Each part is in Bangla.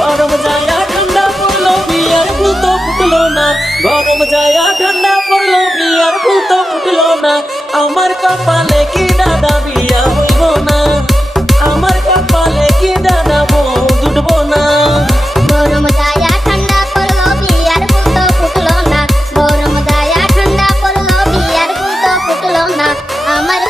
গরম জায়া ঠান্ডা পড়ল, বিয়ার ফুল তো ফুটলো না। গরম জায়া ঠান্ডা পড়ল, বিয়ার ফুল তো ফুটলো না। আমার কপালে কি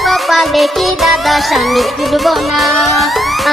কপালে কি দাদা স্বামী তুলব না?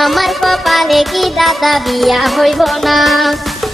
আমার কপালে কি দাদা বিয়া হইব না?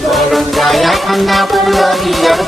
গরম জায়া ঠান্ডা পড়ল, বিয়ার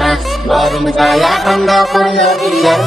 না। গরম জায়া ঠান্ডা পড়ল, বিয়ার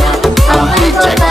না। আমার দাদা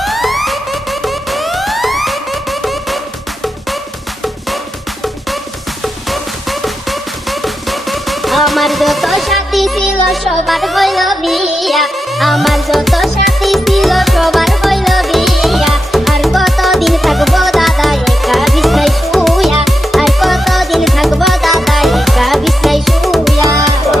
আমার যত সাথী ছিল, সবার হইল বিয়া আমার যত সাথী ছিল, সবার হইল বিয়া আর কতদিন থাকব দাদা, একা বিছনায় শুয়া আর কতদিন থাকব দাদা, একা বিছনায় শুয়া তো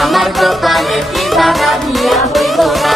আমার কপালে কি দাদা বিয়া হইব না?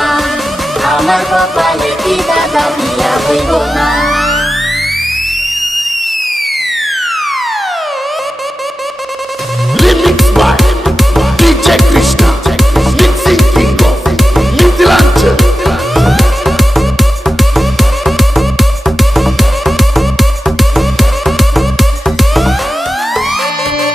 আমার কপালে কি দাদা বিয়া হইব না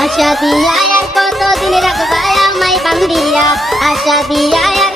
আশা দিয়া আর কতদিন রাখবা আমায় বান্দিয়া আশা দিয়া আর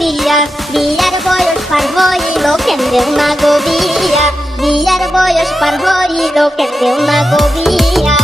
বান্দিয়া বিয়ার বয়স পার হইল কেন্দ্রেও না গো বিয়া? বিয়ার বয়স পার হইল কেন্দ্রেও না গো বিয়া?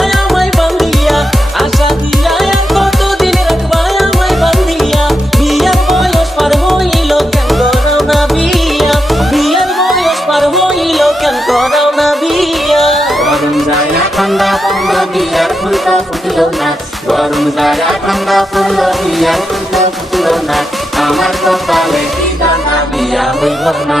হইল কেন করো না বিয়া। গরম জায়গা ঠান্ডা পড়ল বিয়ার ফুলটা ফুটল না। গরম জায়গা ঠান্ডা পড়ল বিয়ার ফুলটা ফুটল না। আমার কপালে কি দাদা বিয়া হইল না?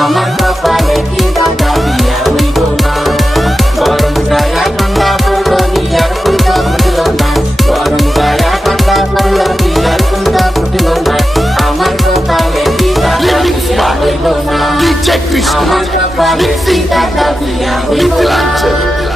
আমার কপালে কি দাদা বিয়া বিয়া by হইব না DJ Krishna আমার